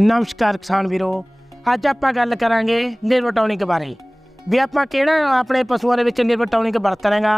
ਨਮਸਕਾਰ ਕਿਸਾਨ ਵੀਰੋ। ਅੱਜ ਆਪਾਂ ਗੱਲ ਕਰਾਂਗੇ ਲਿਵਰ ਟੌਨਿਕ ਬਾਰੇ। ਵੀ ਆਪਾਂ ਕਿਹੜਾ ਆਪਣੇ ਪਸ਼ੂਆਂ ਦੇ ਵਿੱਚ ਲਿਵਰ ਟੌਨਿਕ ਵਰਤਣਾਗਾ,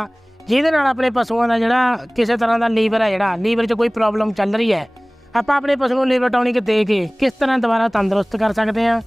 ਜਿਹਦੇ ਨਾਲ ਆਪਣੇ ਪਸ਼ੂਆਂ ਦਾ ਜਿਹੜਾ ਕਿਸੇ ਤਰ੍ਹਾਂ ਦਾ ਲੀਵਰ ਹੈ ਜਿਹੜਾ, ਲੀਵਰ 'ਚ ਕੋਈ ਪ੍ਰੋਬਲਮ ਚੱਲ ਰਹੀ ਹੈ। ਆਪਾਂ ਆਪਣੇ ਪਸ਼ੂ ਨੂੰ ਲਿਵਰ ਟੌਨਿਕ ਦੇ ਕੇ ਕਿਸ ਤਰ੍ਹਾਂ ਦੁਬਾਰਾ ਤੰਦਰੁਸਤ ਕਰ ਸਕਦੇ ਹਾਂ?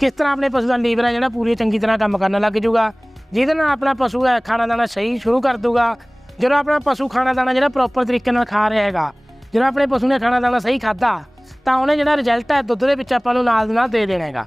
ਕਿਸ ਤਰ੍ਹਾਂ ਆਪਣੇ ਪਸ਼ੂ ਦਾ ਲੀਵਰ ਹੈ ਜਿਹੜਾ ਪੂਰੀ ਚੰਗੀ ਤਰ੍ਹਾਂ ਕੰਮ ਕਰਨ ਲੱਗ ਜਾਊਗਾ? ਜਿਹਦੇ ਨਾਲ ਆਪਣਾ ਪਸ਼ੂ ਹੈ, ਖਾਣਾ ਦਾਣਾ ਸਹੀ ਸ਼ੁਰੂ ਕਰ ਦੂਗਾ ਜਦੋਂ ਆਪਣਾ ਪਸ਼ੂ ਖਾਣਾ ਦਾਣਾ ਜਿਹੜਾ ਪ੍ਰੋਪਰ ਤਰੀਕੇ ਨਾਲ ਖਾ ਰਿਹਾ ਹੈਗਾ, ਜਦੋਂ ਆਪਣੇ ਪਸ਼ੂ ਨੇ ਖਾਣਾ ਦਾਣਾ ਸਹੀ ਖਾਦਾ ਤਾਂ ਉਹਨੇ ਜਿਹੜਾ ਰਿਜ਼ਲਟ ਹੈ, ਦੁੱਧ ਦੇ ਵਿੱਚ ਆਪਾਂ ਨੂੰ ਨਾਲ ਦੀ ਨਾਲ ਦੇ ਦੇਣਾ ਹੈਗਾ।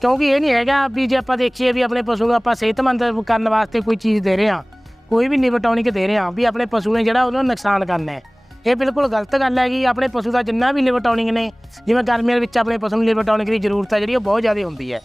ਕਿਉਂਕਿ ਇਹ ਨਹੀਂ ਹੈਗਾ ਵੀ ਜੇ ਆਪਾਂ ਦੇਖੀਏ ਵੀ ਆਪਣੇ ਪਸ਼ੂ ਨੂੰ ਆਪਾਂ ਸਿਹਤਮੰਦ ਕਰਨ ਵਾਸਤੇ ਕੋਈ ਚੀਜ਼ ਦੇ ਰਹੇ ਹਾਂ, ਕੋਈ ਵੀ ਲਿਵਰ ਦੇ ਰਹੇ ਹਾਂ, ਵੀ ਆਪਣੇ ਪਸ਼ੂ ਨੇ ਜਿਹੜਾ ਉਹਨਾਂ ਨੂੰ ਨੁਕਸਾਨ ਕਰਨਾ ਹੈ। ਇਹ ਬਿਲਕੁਲ ਗਲਤ ਗੱਲ ਹੈ ਕਿ ਆਪਣੇ ਪਸ਼ੂ ਦਾ ਜਿੰਨਾ ਵੀ ਲਿਵਰ ਨੇ, ਜਿਵੇਂ ਗਰਮੀਆਂ ਦੇ ਵਿੱਚ ਆਪਣੇ ਪਸ਼ੂ ਨੂੰ ਲਿਵਰ ਦੀ ਜ਼ਰੂਰਤ ਹੈ, ਜਿਹੜੀ ਉਹ ਬਹੁਤ ਜ਼ਿਆਦਾ ਹੁੰਦੀ ਹੈ।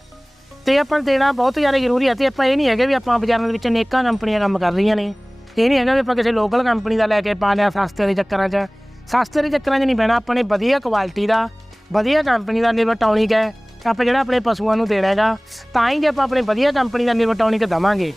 ਤੇ ਆਪਾਂ ਨੂੰ ਦੇਣਾ ਬਹੁਤ ਜ਼ਿਆਦਾ ਜ਼ਰੂਰੀ ਹੈ, ਤੇ ਆਪਾਂ ਇਹ ਨਹੀਂ ਹੈਗਾ ਵੀ ਆਪਾਂ ਬਾਜ਼ਾਰਾਂ ਦੇ ਵਿੱਚ ਅਨੇਕਾਂ ਕੰਪਨੀਆਂ ਕੰਮ ਕਰ ਰਹੀਆਂ ਨੇ। ਇਹ ਨਹੀਂ ਹੈਗਾ ਵੀ ਆਪਾਂ ਕਿਸੇ ਲੋਕਲ ਕੰਪਨੀ ਦਾ ਲੈ ਕੇ ਪਾ ਲਿਆ ਸਸਤੇ ਦੇ ਚੱਕਰਾਂ 'ਚ। ਸਸਤੇ ਦੇ ਚੱਕਰਾਂ 'ਚ ਨਹੀਂ ਪੈਣਾ, ਆਪਣੇ ਵਧੀਆ ਕੁਆਲਿਟੀ ਦਾ, ਵਧੀਆ ਕੰਪਨੀ ਦਾ ਲਿਵਰ ਹੈ, ਆਪਾਂ ਜਿਹੜਾ ਆਪਣੇ ਪਸ਼ੂਆਂ ਨੂੰ ਦੇਣਾ ਹੈਗਾ, ਤਾਂ ਹੀ ਜੇ ਆਪਾਂ ਆਪਣੇ ਵਧੀਆ ਕੰਪਨੀ ਦਾ ਲਿਵਰ ਟੌਨਿਕ ਦਵਾਂਗੇ,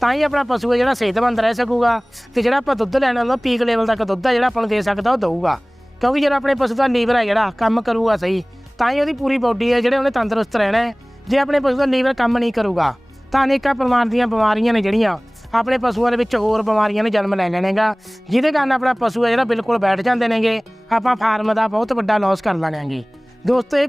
ਤਾਂ ਹੀ ਆਪਣਾ ਪਸ਼ੂ ਹੈ ਜਿਹੜਾ ਸਿਹਤਮੰਦ ਰਹਿ ਸਕੂਗਾ, ਤੇ ਜਿਹੜਾ ਆਪਾਂ ਦੁੱਧ ਲੈਣਾ ਉਹਦਾ ਪੀਕ ਲੈਵਲ ਤੱਕ ਦੁੱਧ ਹੈ ਜਿਹੜਾ ਆਪਾਂ ਨੂੰ ਦੇ ਸਕਦਾ, ਉਹ ਦਊਗਾ, ਕਿਉਂਕਿ ਜਿਹੜਾ ਆਪਣੇ ਪਸ਼ੂ ਦਾ ਲੀਵਰ ਹੈ ਜਿਹੜਾ, ਕੰਮ ਕਰੂਗਾ ਸਹੀ, ਤਾਂ ਹੀ ਉਹਦੀ ਪੂਰੀ ਬਾਡੀ ਹੈ ਜਿਹੜੇ ਉਹਨੇ ਤੰਦਰੁਸਤ ਰਹਿਣਾ ਹੈ, ਜੇ ਆਪਣੇ ਪਸ਼ੂ ਦਾ ਲੀਵਰ ਕੰਮ ਨਹੀਂ ਕਰੂਗਾ, ਤਾਂ ਅਨੇਕਾਂ ਪ੍ਰਮਾਰ ਦੀਆਂ ਬਿਮਾਰੀਆਂ ਨੇ ਜਿਹੜੀਆਂ ਆਪਣੇ ਪਸ਼ੂਆਂ ਦੇ ਵਿੱਚ ਹੋਰ ਬਿਮਾਰੀਆਂ ਨੇ ਜਨਮ ਲੈ ਲੈਣੇਗਾ। ਜਿਹਦੇ ਕਾਰਨ ਆਪਣਾ ਪਸ਼ੂ ਹੈ ਜਿਹੜਾ ਬਿਲਕੁਲ ਬੈਠ ਜਾਂਦੇ ਨੇਗੇ। ਆਪਾਂ ਫਾਰਮ ਦਾ ਬਹੁਤ ਵੱਡਾ ਲਾਸ ਕਰ ਲੈਣਾਂਗੇ। ਦੋਸਤੋ, ਇਹ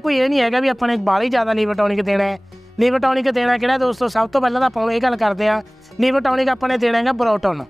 ਕੋਈ ਇਹ ਨਹੀਂ ਹੈਗਾ ਵੀ ਆਪਾਂ ਨੇ ਬਾਹਲੀ ਜ਼ਿਆਦਾ ਲੀਵਰ ਟੌਨਿਕ ਦੇਣਾ ਹੈ। ਲੀਵਰ ਟੌਨਿਕ ਦੇਣਾ ਕਿਹੜਾ ਦੋਸਤੋ? ਸਭ ਤੋਂ ਪਹਿਲਾਂ ਤਾਂ ਆਪਾਂ ਇਹ ਗੱਲ ਕਰਦੇ ਆ ਲੀਵਰ ਟੌਨਿਕ ਆਪਾਂ ਨੇ ਦੇਣਾ ਹੈਗਾ ਬਰੋਟਨ।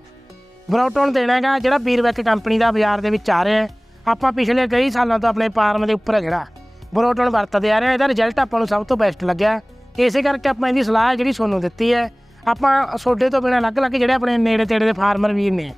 ਬਰੋਟਨ ਦੇਣਾ ਹੈਗਾ ਜਿਹੜਾ ਬੀਰਵੈਕ ਕੰਪਨੀ ਦਾ ਬਾਜ਼ਾਰ ਦੇ ਵਿੱਚ ਆ ਰਿਹਾ ਹੈ। ਆਪਾਂ ਪਿਛਲੇ ਕਈ ਸਾਲਾਂ ਤੋਂ ਆਪਣੇ ਫਾਰਮ ਦੇ ਉੱਪਰ ਜਿਹੜਾ ਬਰੋਟਨ ਵਰਤਦੇ ਆ ਰਹੇ ਹਾਂ। ਇਹਦਾ ਰਿਜ਼ਲਟ ਆਪਾਂ ਨੂੰ ਸਭ ਤੋਂ ਬੈਸਟ ਲੱਗਿਆ। ਇਸੇ ਕਰਕੇ ਆਪਾਂ ਇਹਦੀ ਸਲਾਹ ਜਿਹੜੀ ਤੁਹਾਨੂੰ ਦਿੱਤੀ ਹੈ ਆਪਾਂ ਸੋਡੇ ਤੋਂ ਬਿਨਾਂ ਅਲੱਗ-ਅਲੱਗ ਜਿਹੜੇ ਆਪਣੇ ਨੇੜੇ ਤੇੜੇ ਦੇ ਫਾਰਮਰ ਵੀਰ ਨੇ,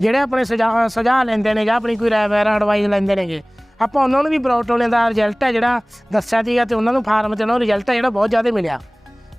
ਜਿਹੜੇ ਆਪਣੇ ਸਜਾ ਸਜਾ ਲੈਂਦੇ ਨੇ ਜਾਂ ਆਪਣੀ ਕੋਈ ਰਾਏ ਵਗੈਰਾ ਐਡਵਾਈਸ ਲੈਂਦੇ ਨੇਗੇ, ਆਪਾਂ ਉਹਨਾਂ ਨੂੰ ਵੀ ਬਰੋਟਨ ਦਾ ਰਿਜ਼ਲਟ ਹੈ ਜਿਹੜਾ ਦੱਸਿਆ ਸੀਗਾ ਤੇ ਉਹਨਾਂ ਨੂੰ ਫਾਰਮ ਤੇ ਉਹਨਾਂ ਨੂੰ ਰਿਜ਼ਲਟ ਹੈ ਜਿਹੜਾ ਬਹੁਤ ਜ਼ਿਆਦਾ ਮਿਲਿਆ।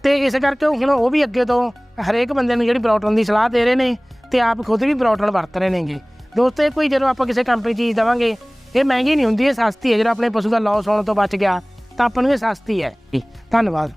ਤੇ ਇਸ ਕਰਕੇ ਹੁਣ ਉਹ ਵੀ ਅੱਗੇ ਤੋਂ ਹਰੇਕ ਬੰਦੇ ਨੂੰ ਜਿਹੜੀ ਬਰੋਟਨ ਦੀ ਸਲਾਹ ਦੇ ਰਹੇ ਨੇ ਤੇ ਆਪ ਖੁਦ ਵੀ ਬਰੋਟਨ ਵਰਤ ਰਹੇ ਨੇਗੇ। ਦੋਸਤੋ, ਇਹ ਕੋਈ ਜਦੋਂ ਆਪਾਂ ਕਿਸੇ ਕੰਪਨੀ ਚੀਜ਼ ਦਵਾਂਗੇ, ਇਹ ਮਹਿੰਗੀ ਨਹੀਂ ਹੁੰਦੀ, ਇਹ ਸਸਤੀ ਹੈ। ਜਦੋਂ ਆਪਣੇ ਪਸ਼ੂ ਦਾ ਲਾਸ ਹੋਣ ਤੋਂ ਬਚ ਗਿਆ, ਤਾਂ ਆਪਾਂ ਨੂੰ ਇਹ ਸਸਤੀ ਹੈ। ਧੰਨਵਾਦ।